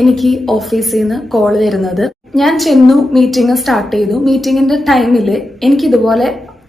എനിക്ക് ഓഫീസിൽ നിന്ന് കോൾ വരുന്നത്. ഞാൻ ചെന്നു മീറ്റിംഗ് സ്റ്റാർട്ട് ചെയ്തു. മീറ്റിംഗിന്റെ ടൈമിൽ എനിക്ക് ഇതുപോലെ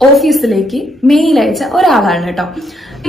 ഓഫീസിലേക്ക് മെയിൽ അയച്ച ഒരാളാണ് കേട്ടോ.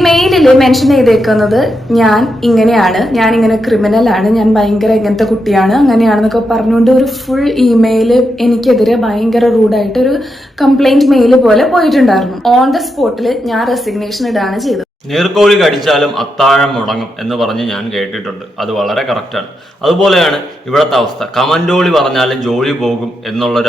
മെയിലിൽ മെൻഷൻ ചെയ്തേക്കുന്നത് ഞാൻ ഇങ്ങനെയാണ്. ഞാൻ ഇങ്ങനെ ക്രിമിനൽ ആണ്. ഞാൻ ഭയങ്കര ഇങ്ങനത്തെ കുട്ടിയാണ്. അങ്ങനെയാണെന്നൊക്കെ പറഞ്ഞുകൊണ്ട് ഒരു ഫുൾ ഇമെയിൽ എനിക്കെതിരെ ഭയങ്കര റൂഡായിട്ട് ഒരു കംപ്ലൈന്റ് മെയിൽ പോലെ പോയിട്ടുണ്ടായിരുന്നു. ഓൺ ദ സ്പോട്ടിൽ ഞാൻ റെസിഗ്നേഷൻ ഇടാണ് ചെയ്തത്. നീർക്കോഴി കടിച്ചാലും അത്താഴം മുടങ്ങും എന്ന് പറഞ്ഞ് ഞാൻ കേട്ടിട്ടുണ്ട്. അത് വളരെ കറക്റ്റാണ് അതുപോലെയാണ് ഇവിടുത്തെ അവസ്ഥ. കമൻഡോളി പറഞ്ഞാലും ജോലി പോകും എന്നുള്ളൊരു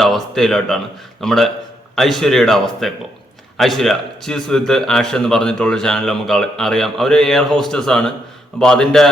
അവസ്ഥയിലോട്ടാണ് നമ്മുടെ ഐശ്വര്യയുടെ അവസ്ഥ ഇപ്പോൾ ഐശ്വര്യ ചീസ് വിത്ത് ആഷ് എന്ന് പറഞ്ഞിട്ടുള്ള ചാനൽ നമുക്ക് അറി- അറിയാം. അവർ എയർ ഹോസ്റ്റസ് ആണ്. അപ്പോൾ അതിന്റെ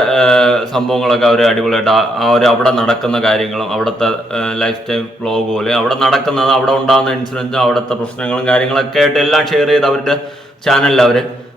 സംഭവങ്ങളൊക്കെ അവർ അടിപൊളിയായിട്ട് ആ- ഒരു അവിടെ നടക്കുന്ന കാര്യങ്ങളും അവിടുത്തെ ലൈഫ് സ്റ്റൈൽ വ്ളോഗ് പോലെ അവിടെ നടക്കുന്നത് അവിടെ ഉണ്ടാകുന്ന ഇൻസിഡൻസും അവിടുത്തെ പ്രശ്നങ്ങളും കാര്യങ്ങളൊക്കെ ആയിട്ട് എല്ലാം ഷെയർ ചെയ്ത് അവരുടെ ചാനലിൽ അവർ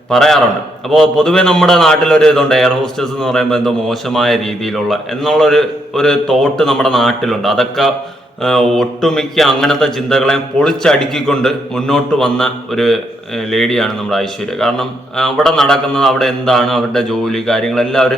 പറയാറുണ്ട്. അപ്പോൾ പൊതുവെ നമ്മുടെ നാട്ടിലൊരു ഇതുണ്ട് എയർ ഹോസ്റ്റസ് എന്ന് പറയുമ്പോൾ എന്തോ മോശമായ രീതിയിലുള്ള എന്നുള്ളൊരു ഒരു തോട്ട് നമ്മുടെ നാട്ടിലുണ്ട്. അതൊക്കെ ഒട്ടുമിക്ക അങ്ങനത്തെ ചിന്തകളെ പൊളിച്ചടുക്കിക്കൊണ്ട് മുന്നോട്ട് വന്ന ഒരു ലേഡിയാണ് നമ്മുടെ ഐശ്വര്യ. കാരണം അവിടെ നടക്കുന്നത് അവിടെ എന്താണ് അവരുടെ ജോലി കാര്യങ്ങളെല്ലാം അവർ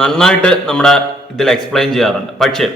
നന്നായിട്ട് നമ്മുടെ ഇതിൽ എക്സ്പ്ലെയിൻ ചെയ്യാറുണ്ട്. പക്ഷേ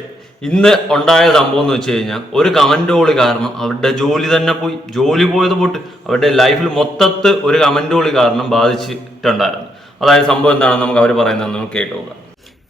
ഇന്ന് ഉണ്ടായ സംഭവം എന്ന് വെച്ച് കഴിഞ്ഞാൽ ഒരു കമന്റോളി കാരണം അവരുടെ ജോലി തന്നെ പോയി. ജോലി പോയത് പോട്ട് അവരുടെ ലൈഫിൽ മൊത്തത്ത് ഒരു കമന്റോളി കാരണം ബാധിച്ചിട്ടുണ്ടായിരുന്നു. അതായത് സംഭവം എന്താണെന്ന് നമുക്ക് അവർ പറയുന്നതെന്ന് കേട്ടുപോകാം കേട്ടു നോക്കാം.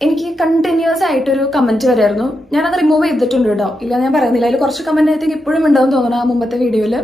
എനിക്ക് കണ്ടിന്യൂസ് ആയിട്ട് ഒരു കമന്റ് വരായിരുന്നു. ഞാനത് റിമൂവ് ചെയ്തിട്ടുണ്ട് കേട്ടോ. ഇല്ല ഞാൻ പറയുന്നില്ല. അതിൽ കുറച്ച് കമന്റ് ആയിട്ട് ഇപ്പോഴും ഉണ്ടാവും തോന്നുന്നു ആ മുമ്പത്തെ വീഡിയോയിൽ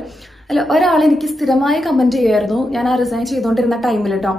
അല്ല ഒരാൾ എനിക്ക് സ്ഥിരമായി കമന്റ് ചെയ്യായിരുന്നു. ഞാൻ ആ റിസൈൻ ചെയ്തുകൊണ്ടിരുന്ന ടൈമിൽ കേട്ടോ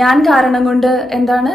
ഞാൻ കാരണം കൊണ്ട് എന്താണ്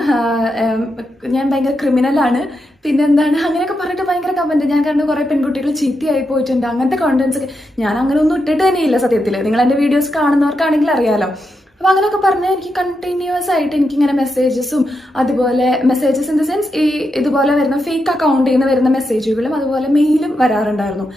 ഞാൻ ഭയങ്കര ക്രിമിനലാണ് പിന്നെ എന്താണ് അങ്ങനെയൊക്കെ പറഞ്ഞിട്ട് ഭയങ്കര കമന്റ് ഞാൻ കാരണം കുറേ പെൺകുട്ടികൾ ചീത്തയായി പോയിട്ടുണ്ട്. അങ്ങനത്തെ കോണ്ടന്റ്സ് ഒക്കെ. ഞാൻ അങ്ങനെ ഒന്നും ഇട്ടിട്ട് തന്നെയില്ല സത്യത്തിൽ നിങ്ങൾ എന്റെ വീഡിയോസ് കാണുന്നവർക്കാണെങ്കിൽ അറിയാലോ. അപ്പൊ അങ്ങനെയൊക്കെ പറഞ്ഞാൽ എനിക്ക് കണ്ടിന്യൂസ് ആയിട്ട് എനിക്ക് ഇങ്ങനെ മെസ്സേജസും അതുപോലെ മെസ്സേജസ് ഇൻ ദ സെൻസ് ഈ ഇതുപോലെ വരുന്ന ഫേക്ക് അക്കൗണ്ടിൽ നിന്ന് വരുന്ന മെസ്സേജുകളും അതുപോലെ മെയിലും വരാറുണ്ടായിരുന്നു.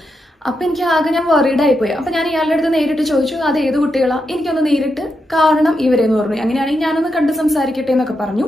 അപ്പൊ എനിക്ക് ആകെ ഞാൻ വറീഡായി പോയി അപ്പൊ ഞാൻ ഇയാളുടെ അടുത്ത് നേരിട്ട് ചോദിച്ചു അത് ഏത് കുട്ടികളാണ് എനിക്കൊന്ന് നേരിട്ട് കാരണം ഇവരെന്ന് പറഞ്ഞു. അങ്ങനെയാണെങ്കിൽ ഞാനൊന്ന് കണ്ട് സംസാരിക്കട്ടെ എന്നൊക്കെ പറഞ്ഞു.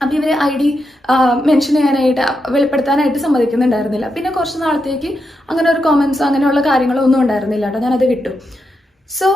അപ്പൊ ഇവരെ ഐ ഡി മെൻഷൻ ചെയ്യാനായിട്ട് വെളിപ്പെടുത്താനായിട്ട് സമ്മതിക്കുന്നുണ്ടായിരുന്നില്ല. പിന്നെ കുറച്ച് നാളത്തേക്ക് അങ്ങനെ ഒരു കോമൻസോ അങ്ങനെയുള്ള കാര്യങ്ങളോ ഒന്നും ഉണ്ടായിരുന്നില്ല കേട്ടോ. ഞാനത് വിട്ടു. സോ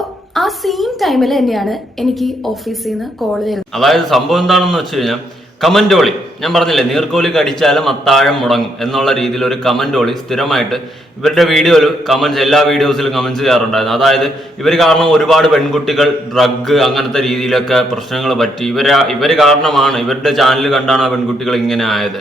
ആ സെയിം ടൈമിൽ തന്നെയാണ് എനിക്ക് ഓഫീസിൽ നിന്ന് കോൾ വരുന്നത്. അതായത് സംഭവം എന്താണെന്ന് വെച്ച് കഴിഞ്ഞാൽ കമന്റോളി ഞാൻ പറഞ്ഞില്ലേ നീർക്കോലി കടിച്ചാലും അത്താഴം മുടങ്ങും എന്നുള്ള രീതിയിൽ ഒരു കമന്റോളി സ്ഥിരമായിട്ട് ഇവരുടെ വീഡിയോയിൽ കമന്റ്സ് എല്ലാ വീഡിയോസിലും കമന്റ്സ് ചെയ്യാറുണ്ടായിരുന്നു. അതായത് ഇവർ കാരണം ഒരുപാട് പെൺകുട്ടികൾ ഡ്രഗ് അങ്ങനത്തെ രീതിയിലൊക്കെ പ്രശ്നങ്ങൾ പറ്റി. ഇവര ഇവർ കാരണമാണ് ഇവരുടെ ചാനൽ കണ്ടാണ് ആ പെൺകുട്ടികൾ ഇങ്ങനെ ആയത്.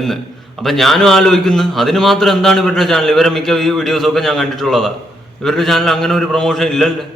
എന്ന്. അപ്പൊ ഞാനും ആലോചിക്കുന്നു അതിന് മാത്രം എന്താണ് ഇവരുടെ ചാനൽ ഇവരെ മിക്ക ഈ വീഡിയോസൊക്കെ ഞാൻ കണ്ടിട്ടുള്ളതാണ് ഇവരുടെ ചാനൽ അങ്ങനെ ഒരു പ്രൊമോഷൻ ഇല്ലല്ലോ.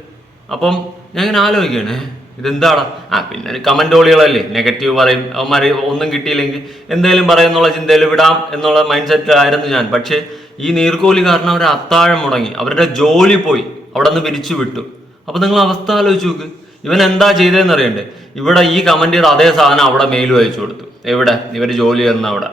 അപ്പം ഞാൻ ഇങ്ങനെ ആലോചിക്കണേ ഇതെന്താടാ? ആ പിന്നെ കമന്റോളികളല്ലേ നെഗറ്റീവ് പറയും. അവന്മാർ ഒന്നും കിട്ടിയില്ലെങ്കിൽ എന്തെങ്കിലും പറയുന്നുള്ള ചിന്തയിൽ വിടാം എന്നുള്ള മൈൻഡ് സെറ്റിലായിരുന്നു ഞാൻ. പക്ഷേ ഈ നീർക്കോലി കാരണം അവരെ അത്താഴം മുടങ്ങി. അവരുടെ ജോലി പോയി. അവിടെ നിന്ന് പിരിച്ചു വിട്ടു. അപ്പൊ നിങ്ങൾ അവസ്ഥ ആലോചിച്ച് നോക്ക്. ഇവൻ എന്താ ചെയ്തതെന്ന് അറിയണ്ടേ? ഇവിടെ ഈ കമന്റ് ചെയ്ത അതേ സാധനം അവിടെ മെയിൽ അയച്ചു കൊടുത്തു. എവിടെ? ഇവർ ജോലി ചെയ്യുന്ന അവിടെ.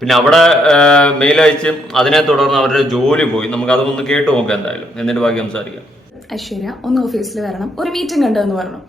പിന്നെ അവിടെ മെയിൽ അയച്ച് അതിനെ തുടർന്ന് അവരുടെ ജോലി പോയി. നമുക്ക് അതൊന്ന് കേട്ട് നോക്കാം എന്തായാലും. എന്നിട്ട് ബാക്കി സംസാരിക്കാം. ഐശ്വര്യ ഒന്ന് ഓഫീസിൽ വരണം. ഒരു മീറ്റിംഗ് ഉണ്ട് എന്ന് പറഞ്ഞു.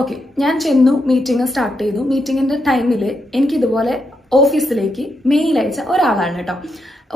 ഓക്കെ ഞാൻ ചെന്നു മീറ്റിംഗ് സ്റ്റാർട്ട് ചെയ്തു. മീറ്റിംഗിന്റെ ടൈമിൽ എനിക്ക് ഇതുപോലെ ഓഫീസിലേക്ക് മെയിൽ അയച്ച ഒരാളാണ് കേട്ടോ.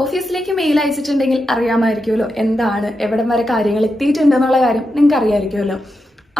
ഓഫീസിലേക്ക് മെയിൽ അയച്ചിട്ടുണ്ടെങ്കിൽ അറിയാമായിരിക്കുമല്ലോ എന്താണ് എവിടം വരെ കാര്യങ്ങൾ എത്തിയിട്ടുണ്ട് എന്നുള്ള കാര്യം നിങ്ങൾക്ക് അറിയാമായിരിക്കുമല്ലോ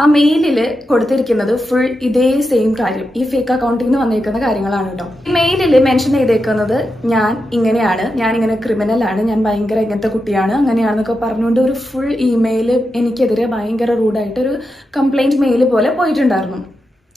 ആ മെയിലിൽ കൊടുത്തിരിക്കുന്നത് ഫുൾ ഇതേ സെയിം കാര്യം. ഈ ഫേക്ക് അക്കൗണ്ടിൽ നിന്ന് വന്നേക്കുന്ന കാര്യങ്ങളാണ് കേട്ടോ ഈ മെയിലിൽ മെൻഷൻ ചെയ്തേക്കുന്നത് ഞാൻ ഇങ്ങനെയാണ്. ഞാൻ ഇങ്ങനെ ക്രിമിനൽ ആണ്. ഞാൻ ഭയങ്കര ഇങ്ങനത്തെ കുട്ടിയാണ്. അങ്ങനെയാണെന്നൊക്കെ പറഞ്ഞുകൊണ്ട് ഒരു ഫുൾ ഇമെയിൽ എനിക്കെതിരെ ഭയങ്കര റൂഡായിട്ട് ഒരു കംപ്ലൈന്റ് മെയിൽ പോലെ പോയിട്ടുണ്ടായിരുന്നു.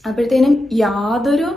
അപ്പോഴത്തേനും യാതൊരു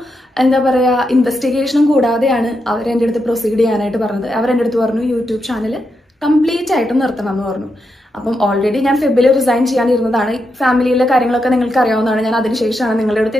എന്താ പറയാ ഇൻവെസ്റ്റിഗേഷനും കൂടാതെയാണ് അവർ എന്റെ അടുത്ത് പ്രൊസീഡ് ചെയ്യാനായിട്ട് പറഞ്ഞത്. അവർ എന്റെ അടുത്ത് പറഞ്ഞു യൂട്യൂബ് ചാനൽ കംപ്ലീറ്റ് ആയിട്ടും നിർത്തണം എന്ന് പറഞ്ഞു. അപ്പം ഓൾറെഡി ഞാൻ ഫെബിൽ റിസൈൻ ചെയ്യാനിരുന്നതാണ്. ഫാമിലിയിലെ കാര്യങ്ങളൊക്കെ നിങ്ങൾക്ക് അറിയാവുന്നതാണ് ഞാൻ അതിനുശേഷമാണ് നിങ്ങളുടെ അടുത്ത്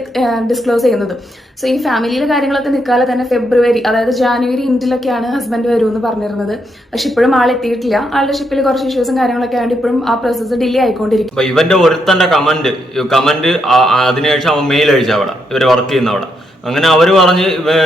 ഡിസ്ക്ലോസ് ചെയ്യുന്നത്. സോ ഈ ഫാമിലിയിലെ കാര്യങ്ങളൊക്കെ നിൽക്കാതെ തന്നെ ഫെബ്രുവരി അതായത് ജാനുവരി ഇൻഡിലൊക്കെയാണ് ഹസ്ബൻഡ് വരുമെന്ന് പറഞ്ഞിരുന്നത്. പക്ഷെ ഇപ്പോഴും ആൾ എത്തിയിട്ടില്ല. ആളുടെ ഷിപ്പിൽ കുറച്ച് ഇഷ്യൂസും കാര്യങ്ങളൊക്കെ ആയതുകൊണ്ട് ഇപ്പോഴും ആ പ്രോസസ്സ് ഡിലേ ആയിക്കൊണ്ടിരിക്കും ഇവന്റെ ഒരുത്തന്റെ കമന്റ് കമന്റ് അതിനുശേഷം അവൻ മെയിൽ അയച്ചു അവിടെ. ഇവർ വർക്ക് ചെയ്യുന്ന അവിടെ. അങ്ങനെ അവർ പറഞ്ഞ്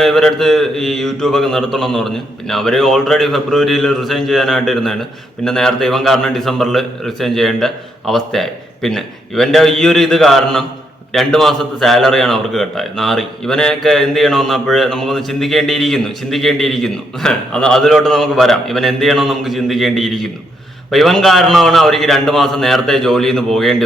ഇവരടുത്ത് ഈ യൂട്യൂബൊക്കെ നിർത്തണം എന്ന് പറഞ്ഞ്. പിന്നെ അവർ ഓൾറെഡി ഫെബ്രുവരിയിൽ റിസൈൻ ചെയ്യാനായിട്ട് ഇരുന്നതാണ് പിന്നെ നേരത്തെ ഇവൻ കാരണം ഡിസംബറിൽ റിസൈൻ ചെയ്യേണ്ട അവസ്ഥയായി. പിന്നെ ഇവന്റെ ഈ ഒരു ഇത് കാരണം രണ്ട് മാസത്തെ സാലറിയാണ് അവർക്ക് കേട്ടായത്. നാറി. ഇവനെയൊക്കെ എന്ത് ചെയ്യണമെന്ന് അപ്പോഴേ നമുക്കൊന്ന് ചിന്തിക്കേണ്ടിയിരിക്കുന്നു. ചിന്തിക്കേണ്ടിയിരിക്കുന്നു. അത് അതിലോട്ട് നമുക്ക് വരാം. ഇവൻ എന്ത് ചെയ്യണമെന്ന് നമുക്ക് ചിന്തിക്കേണ്ടിയിരിക്കുന്നു. അപ്പോൾ ഇവൻ കാരണമാണ് അവർക്ക് രണ്ട് മാസം നേരത്തെ ജോലിയിൽ നിന്ന് പോകേണ്ടി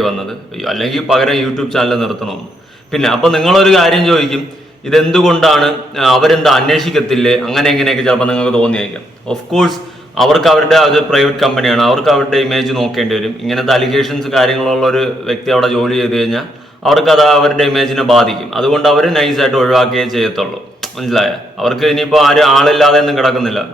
വന്നത്. അല്ലെങ്കിൽ പകരം യൂട്യൂബ് ചാനൽ നിർത്തണമെന്ന്. പിന്നെ അപ്പോൾ നിങ്ങളൊരു കാര്യം ചോദിക്കും. ഇതെന്തുകൊണ്ടാണ് അവരെന്താ അന്വേഷിക്കത്തില്ലേ? അങ്ങനെ എങ്ങനെയൊക്കെ ചിലപ്പോൾ നിങ്ങൾക്ക് തോന്നിയേക്കാം. ഓഫ് കോഴ്സ് അവർക്ക് അവരുടെ അത് പ്രൈവറ്റ് കമ്പനിയാണ് അവർക്ക് അവരുടെ ഇമേജ് നോക്കേണ്ടി വരും. ഇങ്ങനത്തെ അലിഗേഷൻസ് കാര്യങ്ങളുള്ള ഒരു വ്യക്തി അവിടെ ജോലി ചെയ്ത് കഴിഞ്ഞാൽ അവർക്ക് അത് അവരുടെ ഇമേജിനെ ബാധിക്കും. അതുകൊണ്ട് അവർ നൈസായിട്ട് ഒഴിവാക്കുകയേ ചെയ്യത്തുള്ളൂ. മനസ്സിലായ? അവർക്ക് ഇനിയിപ്പോൾ ആരും ആളില്ലാതെ ഒന്നും കിടക്കുന്നില്ല.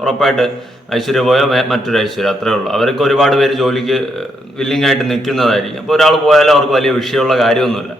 ഉറപ്പായിട്ട് ഐശ്വര്യ പോയോ മറ്റൊരു ഐശ്വര്യ. അത്രേ ഉള്ളൂ. അവർക്ക് ഒരുപാട് പേര് ജോലിക്ക് വില്ലിംഗ് ആയിട്ട് നിൽക്കുന്നതായിരിക്കും. അപ്പോൾ ഒരാൾ പോയാലും അവർക്ക് വലിയ വിഷയമുള്ള കാര്യമൊന്നുമില്ല.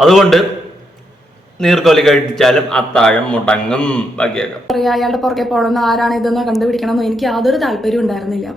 അതുകൊണ്ട് നീർക്കോലി കഴിച്ചാലും അത്താഴം മുടങ്ങും ബാക്കിയൊക്കെ. പറയാ അയാളുടെ പുറകെ പോകണമെന്ന് ആരാണ് ഇതെന്ന് കണ്ടുപിടിക്കണമെന്ന് എനിക്ക് യാതൊരു താല്പര്യം ഉണ്ടായിരുന്നില്ല.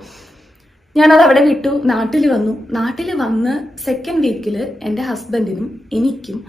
ഞാനത് അവിടെ വിട്ടു നാട്ടിൽ വന്നു. നാട്ടിൽ വന്ന് സെക്കൻഡ് വീക്കിൽ എന്റെ ഹസ്ബൻഡിനും എനിക്കും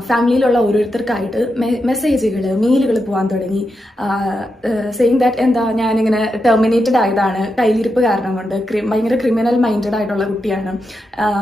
ഫാമിലിയിലുള്ള ഓരോരുത്തർക്കായിട്ട് മെസ്സേജുകൾ മെയിലുകൾ പോകാൻ തുടങ്ങി. സെയിങ് ദാറ്റ് എന്താ ഞാനിങ്ങനെ ടെർമിനേറ്റഡ് ആയതാണ്. കയ്യിലിരിപ്പ് കാരണം കൊണ്ട് ക്രി- ഭയങ്കര ക്രിമിനൽ മൈൻഡഡ് ആയിട്ടുള്ള കുട്ടിയാണ്.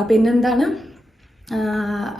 പിന്നെന്താണ്?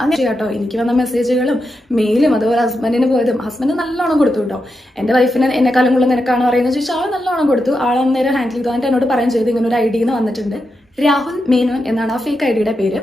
അങ്ങനെ കേട്ടോ എനിക്ക് വന്ന മെസ്സേജുകളും മെയിലും അതുപോലെ ഹസ്ബൻഡിന് പോയതും. ഹസ്ബൻഡ് നല്ലോണം കൊടുത്തു കേട്ടോ എന്റെ വൈഫിന് എന്നെക്കാളും കൂടുതൽ നിനക്കാണ് പറയുന്നത് ചോദിച്ചാൽ ആൾ നല്ലോണം കൊടുത്തു. ആൾ അന്നേരം ഹാൻഡിൽ ചെയ്തു. എന്നോട് പറയും ചെയ്തു. ഇങ്ങനെ ഒരു ഐ ഡിന്ന് വന്നിട്ടുണ്ട്. രാഹുൽ മേനോൻ എന്നാണ് ആ ഫേക്ക് ഐ ഡിയുടെ പേര്.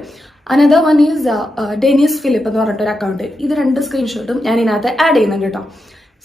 Another one is Denis Philip എന്ന് പറഞ്ഞിട്ട് ഒരു അക്കൗണ്ട് ഇത് രണ്ട് സ്ക്രീൻഷോട്ടും ഞാൻ ഇതിനകത്ത് ആഡ് ചെയ്യുന്നുണ്ട് കേട്ടോ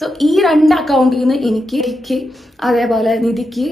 സോ ഈ രണ്ട് അക്കൗണ്ടിൽ നിന്ന് എനിക്ക് എനിക്ക് അതേപോലെ നിധിക്ക്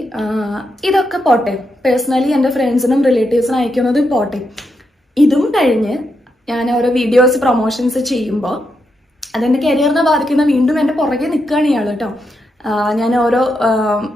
ഇതൊക്കെ പോട്ടെ. പേഴ്സണലി എന്റെ ഫ്രണ്ട്സിനും റിലേറ്റീവ്സിനും അയക്കുന്നതും പോട്ടെ. ഇതും കഴിഞ്ഞ് ഞാൻ ഓരോ വീഡിയോസ് പ്രൊമോഷൻസ് ചെയ്യുമ്പോൾ അതെന്റെ കരിയറിനെ ബാധിക്കുന്ന വീണ്ടും എന്റെ പുറകെ നിൽക്കുകയാണ് ഇയാൾ കേട്ടോ. ഞാൻ ഓരോ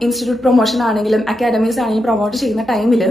ഇൻസ്റ്റിറ്റ്യൂട്ട് പ്രൊമോഷൻ ആണെങ്കിലും അക്കാഡമീസ് ആണെങ്കിലും പ്രൊമോട്ട് ചെയ്യുന്ന ടൈമിൽ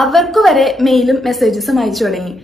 അവർക്ക് വരെ മെയിലും മെസ്സേജസും അയച്ചു തുടങ്ങി.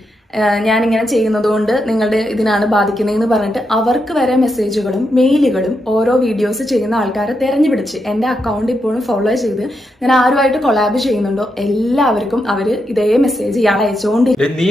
ഞാനിങ്ങനെ ചെയ്യുന്നത് കൊണ്ട് നിങ്ങളുടെ ഇതിനാണ് ബാധിക്കുന്നതെന്ന് പറഞ്ഞിട്ട് അവർക്ക് വരെ മെസ്സേജുകളും മെയിലുകളും ഓരോ വീഡിയോസ് ചെയ്യുന്ന ആൾക്കാരെ തെരഞ്ഞുപിടിച്ച് എന്റെ അക്കൗണ്ട് ഇപ്പോഴും ഫോളോ ചെയ്ത് ഞാൻ ആരുമായിട്ട് കൊളാബ് ചെയ്യുന്നുണ്ടോ എല്ലാവർക്കും അവർ ഇതേ മെസ്സേജ് ഇയാൾ അയച്ചുകൊണ്ട് നീ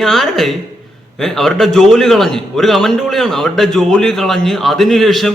അവരുടെ ജോലി കളഞ്ഞ്. ഒരു കമന്റ് വിളിയാണ് അവരുടെ ജോലി കളഞ്ഞ് അതിനുശേഷം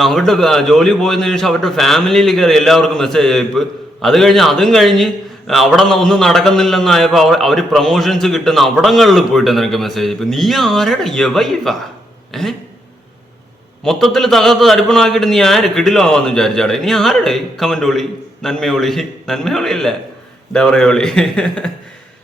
അവരുടെ ജോലി പോയതിനു ശേഷം അവരുടെ ഫാമിലിയിൽ കയറി എല്ലാവർക്കും മെസ്സേജ് അയപ്പ് അത് കഴിഞ്ഞ് അതും കഴിഞ്ഞ് അവിടെ ഒന്നും നടക്കുന്നില്ലെന്നായപ്പോൾ അവർ പ്രൊമോഷൻസ് കിട്ടുന്ന അവിടങ്ങളിൽ പോയിട്ട് നിനക്ക് മെസ്സേജ് ഇപ്പം നീ ആരുടെ യവൈഫ ഏ? മൊത്തത്തിൽ തകർത്ത് തരിപ്പണമാക്കിയിട്ട് നീ ആര് കിടിലാവാന്ന് വിചാരിച്ചാടെ? നീ ആരുടെ കമന്റ് ഒളി നന്മയൊളി നന്മയൊളി? അല്ലേ ഡവറയൊളി?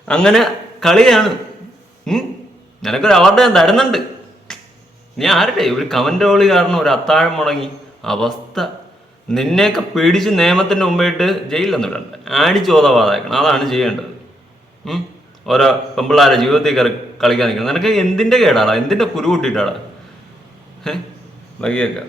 അങ്ങനെ കളിയാണ്. നിനക്കൊരു അവാർഡ് ഞാൻ തരുന്നുണ്ട്. നീ ആരുടെ? ഒരു കമന്റ് ഒളി കാരണം ഒരു അത്താഴം മുടങ്ങി. അവസ്ഥ. നിന്നെയൊക്കെ പേടിച്ച് നിയമത്തിന്റെ മുമ്പായിട്ട് ജയിലിലൊന്നും ഇടണ്ട. ആടിച്ചോതവാതാക്കണം അതാണ് ചെയ്യേണ്ടത്. ഓരോ പെമ്പിള്ളാരെ ജീവിതത്തിൽ കയറി കളിക്കാൻ നിൽക്കണം. നിനക്ക് എന്തിന്റെ കേടാടാ? എന്തിന്റെ കുരു കൂട്ടിയിട്ടാടാ? ഏഹ് വൈകിയൊക്കെ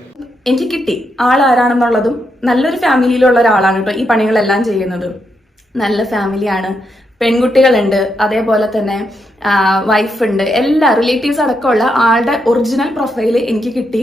എനിക്ക് കിട്ടി. ആൾ ആരാണെന്നുള്ളതും നല്ലൊരു ഫാമിലിയിലുള്ള ഒരാളാണ് കേട്ടോ ഈ പണികളെല്ലാം ചെയ്യുന്നത്. നല്ല ഫാമിലിയാണ്. പെൺകുട്ടികളുണ്ട് അതേപോലെ തന്നെ വൈഫ് ഉണ്ട്. എല്ലാ റിലേറ്റീവ്സ് അടക്കമുള്ള ആളുടെ ഒറിജിനൽ പ്രൊഫൈൽ എനിക്ക് കിട്ടി.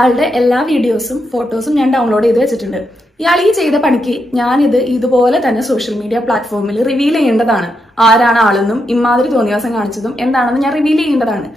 ആളുടെ എല്ലാ വീഡിയോസും ഫോട്ടോസും ഞാൻ ഡൗൺലോഡ് ചെയ്ത് വെച്ചിട്ടുണ്ട്. ഇയാൾ ഈ ചെയ്ത പണിക്ക് ഞാനിത് ഇതുപോലെ തന്നെ സോഷ്യൽ മീഡിയ പ്ലാറ്റ്ഫോമിൽ റിവീൽ ചെയ്യേണ്ടതാണ്. ആരാണ് ആളെന്നും ഇമാതിരി തോന്നിവാസം കാണിച്ചതും എന്താണെന്ന് ഞാൻ റിവീൽ ചെയ്യേണ്ടതാണ്.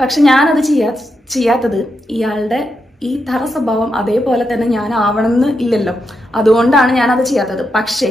പക്ഷെ ഞാനത് ചെയ്യാ ചെയ്യാത്തത് ഇയാളുടെ ഈ തറ സ്വഭാവം അതേപോലെ തന്നെ ഞാൻ ആവണമെന്ന് ഇല്ലല്ലോ. അതുകൊണ്ടാണ് ഞാൻ അത് ചെയ്യാത്തത്. പക്ഷേ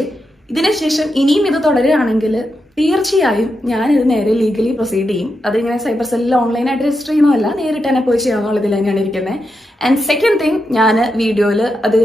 ഇതിനുശേഷം ഇനിയും ഇത് തുടരുകയാണെങ്കിൽ തീർച്ചയായും ഞാനിത് നേരെ ലീഗലി പ്രൊസീഡ് ചെയ്യും. അതിങ്ങനെ സൈബർ സെല്ലിൽ ഓൺലൈനായിട്ട് രജിസ്റ്റർ ചെയ്യണമല്ല നേരിട്ട് തന്നെ പോയി ചെയ്യാമെന്നുള്ളതിൽ തന്നെയാണ് ഇരിക്കുന്നത് ആൻഡ് സെക്കൻഡ് തിങ് ഞാൻ വീഡിയോയിൽ അത്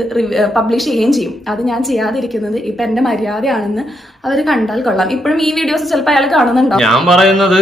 പബ്ലിഷ് ചെയ്യുകയും ചെയ്യും. അത് ഞാൻ ചെയ്യാതിരിക്കുന്നത് ഇപ്പൊ എന്റെ മര്യാദയാണെന്ന് അവർ കണ്ടാൽ കൊള്ളാം. ഇപ്പോഴും ഈ വീഡിയോസ് ചിലപ്പോൾ അയാൾ കാണുന്നുണ്ടോ ഞാൻ പറയുന്നത്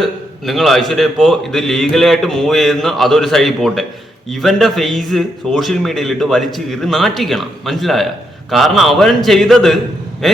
നിങ്ങൾ ഐശ്വര്യ ഇപ്പോ ഇത് ലീഗലായിട്ട് മൂവ് ചെയ്യുന്ന അതൊരു സൈഡിൽ പോട്ടെ. ഇവന്റെ ഫേസ് സോഷ്യൽ മീഡിയയിലിട്ട് വലിച്ചു കീറി നാറ്റിക്കണം. മനസ്സിലായ? കാരണം അവൻ ചെയ്തത് ഏ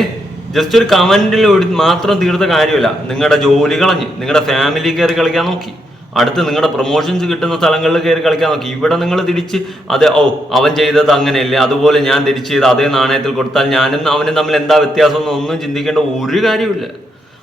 ജസ്റ്റ് ഒരു കമന്റിൽ മാത്രം തീർത്ത കാര്യമില്ല. നിങ്ങളുടെ ജോലി കളഞ്ഞ് നിങ്ങളുടെ ഫാമിലി കയറി കളിക്കാൻ നോക്കി. അടുത്ത് നിങ്ങളുടെ പ്രൊമോഷൻസ് കിട്ടുന്ന സ്ഥലങ്ങളിൽ കയറി കളിക്കാൻ നോക്കി. ഇവിടെ നിങ്ങൾ തിരിച്ച് അതെ ഓ അവൻ ചെയ്തത് അങ്ങനെയല്ലേ അതുപോലെ ഞാൻ തിരിച്ച് ചെയ്ത് അതേ നാണയത്തിൽ കൊടുത്താൽ ഞാനും അവനും തമ്മിൽ എന്താ വ്യത്യാസം എന്നൊന്നും ചിന്തിക്കേണ്ട ഒരു കാര്യമില്ല.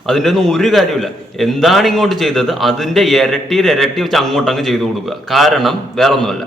അതിന്റെ ഒന്നും ഒരു കാര്യമില്ല. എന്താണ് ഇങ്ങോട്ട് ചെയ്തത്? അതിന്റെ ഇരട്ടി ഇരട്ടി വെച്ച് അങ്ങോട്ടങ്ങ് ചെയ്തു കൊടുക്കുക. കാരണം വേറൊന്നുമല്ല.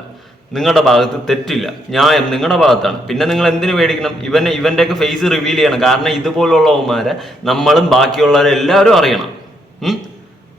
നിങ്ങളുടെ ഭാഗത്ത് തെറ്റില്ല. ന്യായം നിങ്ങളുടെ ഭാഗത്താണ്. പിന്നെ നിങ്ങൾ എന്തിനു പേടിക്കണം? ഇവനെ ഇവന്റെയൊക്കെ ഫേസ് റിവീൽ ചെയ്യണം. കാരണം ഇതുപോലുള്ളവന്മാരെ നമ്മളും ബാക്കിയുള്ളവരെ എല്ലാവരും അറിയണം?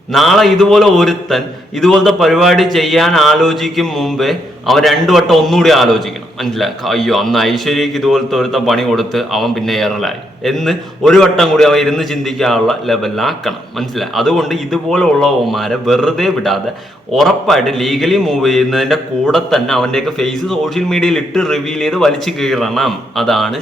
നാളെ ഇതുപോലെ ഒരുത്തൻ ഇതുപോലത്തെ പരിപാടി ചെയ്യാൻ ആലോചിക്കും മുമ്പേ അവൻ രണ്ടു വട്ടം ഒന്നുകൂടി ആലോചിക്കണം. മനസ്സിലാക്ക അയ്യോ അന്ന് ഐശ്വര്യക്ക് ഇതുപോലത്തെ ഒരുത്ത പണി കൊടുത്ത് അവൻ പിന്നെ ഏറലായി. എന്ന് ഒരു വട്ടം കൂടി അവൻ ഇരുന്ന് ചിന്തിക്കാനുള്ള ലെവലിലാക്കണം മനസ്സിലായി അതുകൊണ്ട് ഇതുപോലെയുള്ളവന്മാരെ വെറുതെ വിടാതെ ഉറപ്പായിട്ട് ലീഗലി മൂവ് ചെയ്യുന്നതിന്റെ കൂടെ തന്നെ അവന്റെയൊക്കെ ഫേസ് സോഷ്യൽ മീഡിയയിൽ ഇട്ട് റിവീൽ ചെയ്ത് വലിച്ചു കീറണം. അതാണ്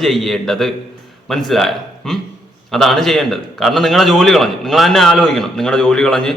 ചെയ്യേണ്ടത്. മനസ്സിലായോ? അതാണ് ചെയ്യേണ്ടത്. കാരണം നിങ്ങളുടെ ജോലി കളഞ്ഞ് നിങ്ങൾ തന്നെ ആലോചിക്കണം. നിങ്ങളുടെ ജോലി കളഞ്ഞ്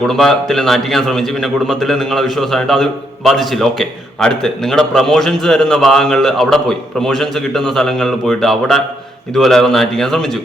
കുടുംബത്തിൽ നാറ്റിക്കാൻ ശ്രമിച്ചു പിന്നെ കുടുംബത്തിൽ നിങ്ങളെ വിശ്വാസമായിട്ട് അത് ബാധിച്ചില്ല. ഓക്കെ. അടുത്ത് നിങ്ങളുടെ പ്രൊമോഷൻസ് തരുന്ന ഭാഗങ്ങളിൽ അവിടെ പോയി. പ്രൊമോഷൻസ് കിട്ടുന്ന സ്ഥലങ്ങളിൽ പോയിട്ട് അവിടെ ഇതുപോലെ അവൻ നാറ്റിക്കാൻ ശ്രമിച്ചു.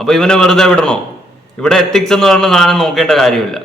അപ്പോൾ ഇവനെ വെറുതെ വിടണോ? ഇവിടെ എത്തിക്സ് എന്ന് പറഞ്ഞ സാധനം നോക്കേണ്ട കാര്യമില്ല.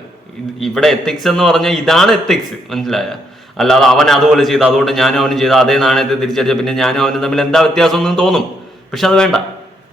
ഇവിടെ എത്തിക്സ് എന്ന് പറഞ്ഞാൽ ഇതാണ് എത്തിക്സ് മനസ്സിലായ? അല്ലാതെ അവൻ അതുപോലെ ചെയ്ത് അതുകൊണ്ട് ഞാനും അവനും ചെയ്ത് അതേ നാണയത്തെ തിരിച്ചടിച്ച പിന്നെ ഞാനും അവനും തമ്മിൽ എന്താ വ്യത്യാസം എന്നും തോന്നും. പക്ഷെ അത് വേണ്ട.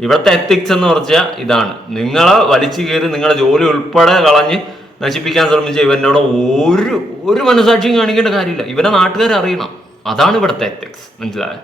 ഇവിടുത്തെ എത്തിക്സ് എന്ന് പറഞ്ഞാൽ ഇതാണ്. നിങ്ങളെ വലിച്ചു കയറി നിങ്ങളുടെ ജോലി ഉൾപ്പെടെ കളഞ്ഞ് നശിപ്പിക്കാൻ ശ്രമിച്ച ഇവനോട് ഒരു ഒരു മനസാക്ഷിയും കാണിക്കേണ്ട കാര്യമില്ല. ഇവരെ നാട്ടുകാരെ അറിയണം. അതാണ് ഇവിടുത്തെ എത്തിക്സ് മനസ്സിലായ?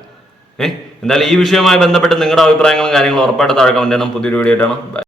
ഏഹ് എന്തായാലും ഈ വിഷയവുമായി ബന്ധപ്പെട്ട് നിങ്ങളുടെ അഭിപ്രായങ്ങളും കാര്യങ്ങളും ഉറപ്പായിട്ട് താഴെ കമന്റ് ചെയ്യണം. പുതിയൊരു വീഡിയോ ബൈ